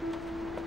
何?